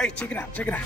Hey, check it out, check it out.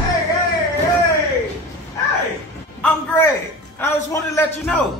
Hey, hey, hey, hey. I'm Greg. I just wanted to let you know,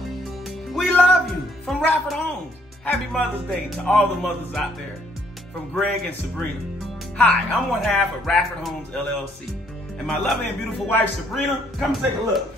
we love you from Radford Homes. Happy Mother's Day to all the mothers out there. From Greg and Sabrina. Hi, I'm one half of Radford Homes LLC. And my lovely and beautiful wife, Sabrina, come take a look.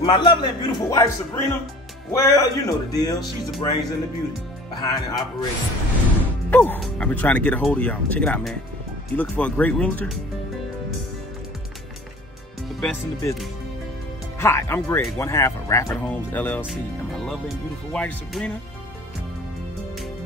My lovely and beautiful wife, Sabrina, well, you know the deal. She's the brains and the beauty behind the operation. Whew, I've been trying to get a hold of y'all. Check it out, man. You looking for a great realtor? The best in the business. Hi, I'm Greg, one half of Radford Homes LLC, and my lovely and beautiful wife, Sabrina.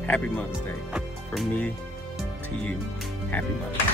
Happy Mother's Day from me to you. Happy Mother's Day.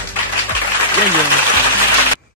Yeah, yeah.